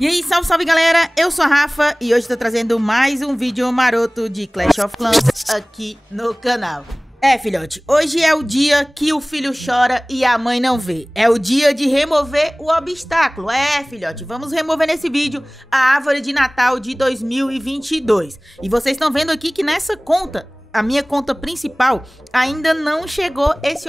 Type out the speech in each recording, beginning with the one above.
E aí, salve, salve galera, eu sou a Rafa e hoje tô trazendo mais um vídeo maroto de Clash of Clans aqui no canal. É, filhote, hoje é o dia que o filho chora e a mãe não vê. É o dia de remover o obstáculo. É, filhote, vamos remover nesse vídeo a árvore de Natal de 2022. E vocês estão vendo aqui que nessa conta a minha conta principal, ainda não chegou esse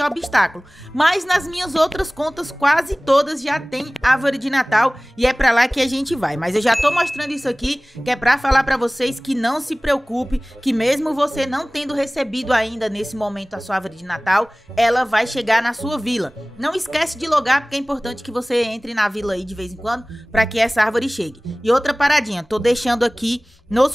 obstáculo. Mas nas minhas outras contas, quase todas já tem árvore de Natal e é pra lá que a gente vai. Mas eu já tô mostrando isso aqui, que é pra falar pra vocês que não se preocupe, que mesmo você não tendo recebido ainda nesse momento a sua árvore de Natal, ela vai chegar na sua vila. Não esquece de logar, porque é importante que você entre na vila aí de vez em quando, pra que essa árvore chegue. E outra paradinha, tô deixando aqui nos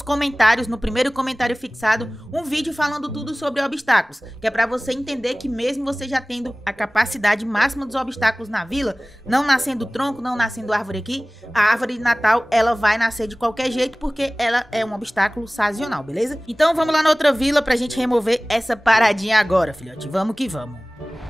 comentários, no primeiro comentário fixado, um vídeo falando tudo sobre obstáculos, que é para você entender que mesmo você já tendo a capacidade máxima dos obstáculos na vila, não nascendo tronco, não nascendo árvore aqui, a árvore de Natal, ela vai nascer de qualquer jeito, porque ela é um obstáculo sazonal, beleza? Então vamos lá na outra vila pra gente remover essa paradinha agora, filhote. Vamos que vamos.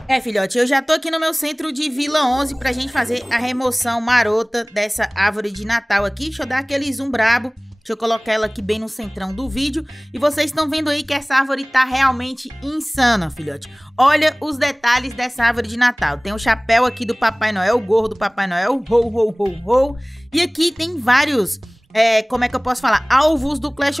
É, filhote, eu já tô aqui no meu centro de Vila 11 pra gente fazer a remoção marota dessa árvore de Natal aqui. Deixa eu dar aquele zoom brabo Deixa eu colocar ela aqui bem no centrão do vídeo. E vocês estão vendo aí que essa árvore tá realmente insana, filhote. Olha os detalhes dessa árvore de Natal. Tem o chapéu aqui do Papai Noel, o gorro do Papai Noel, ho, ho, ho, ho. E aqui tem vários... É, como é que eu posso falar? Alvos do Clash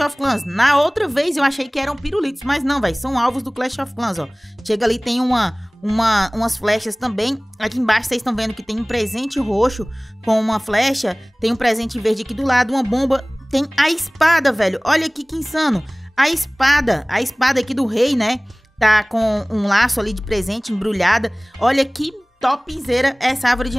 of Clans. Na outra vez eu achei que eram pirulitos, mas não, velho. São alvos do Clash of Clans, ó. Chega ali, tem uma, uma, umas flechas também. Aqui embaixo vocês estão vendo que tem um presente roxo com uma flecha. Tem um presente verde aqui do lado, uma bomba tem a espada, velho. Olha aqui que insano. A espada, a espada aqui do rei, né? Tá com um laço ali de presente embrulhada. Olha que topzera essa árvore de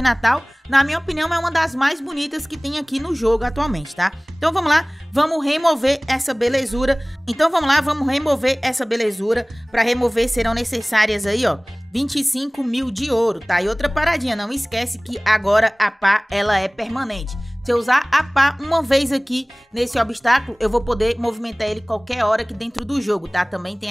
Natal. Na minha opinião, é uma das mais bonitas que tem aqui no jogo atualmente, tá? Então vamos lá, vamos remover essa belezura. Então vamos lá, vamos remover essa belezura. Para remover serão necessárias aí, ó, 25 mil de ouro, tá? E outra paradinha, não esquece que agora a pá, ela é permanente. Se eu usar a pá uma vez aqui nesse obstáculo, eu vou poder movimentar ele qualquer hora aqui dentro do jogo, tá? Também tem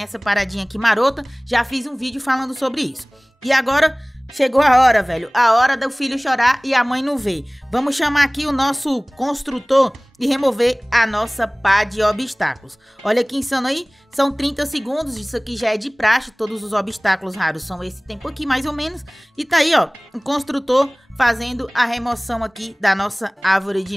essa paradinha aqui marota, já fiz um vídeo falando sobre isso. E agora Chegou a hora, velho. A hora do filho chorar e a mãe não ver. Vamos chamar aqui o nosso construtor e remover a nossa pá de obstáculos. Olha que insano aí. São 30 segundos. Isso aqui já é de praxe. Todos os obstáculos raros são esse tempo aqui, mais ou menos. E tá aí, ó. O construtor fazendo a remoção aqui da nossa árvore de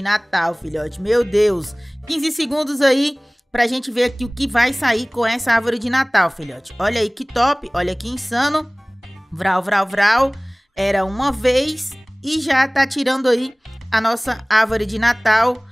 Natal, filhote. Meu Deus. 15 segundos aí pra gente ver aqui o que vai sair com essa árvore de Natal, filhote. Olha aí que top. Olha que insano. Vral, vral, vral. Era uma vez e já tá tirando aí a nossa árvore de Natal.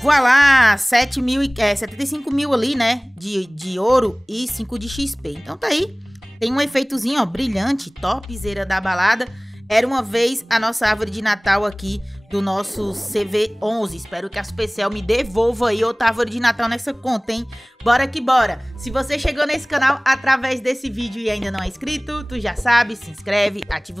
Voilá, 7 mil, é, 75 mil ali, né? De, de ouro e 5 de XP. Então tá aí. Tem um efeitozinho, ó, brilhante, topzera da balada. Era uma vez a nossa árvore de Natal aqui do nosso CV11. Espero que a Supercell me devolva aí outra árvore de Natal nessa conta, hein? Bora que bora! Se você chegou nesse canal através desse vídeo e ainda não é inscrito, tu já sabe, se inscreve, ativa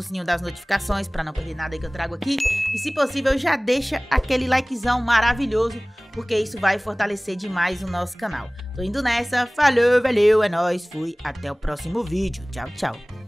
o sininho das notificações para não perder nada que eu trago aqui. E se possível, já deixa aquele likezão maravilhoso, porque isso vai fortalecer demais o nosso canal. Tô indo nessa, falou, valeu, é nóis, fui, até o próximo vídeo. Tchau, tchau.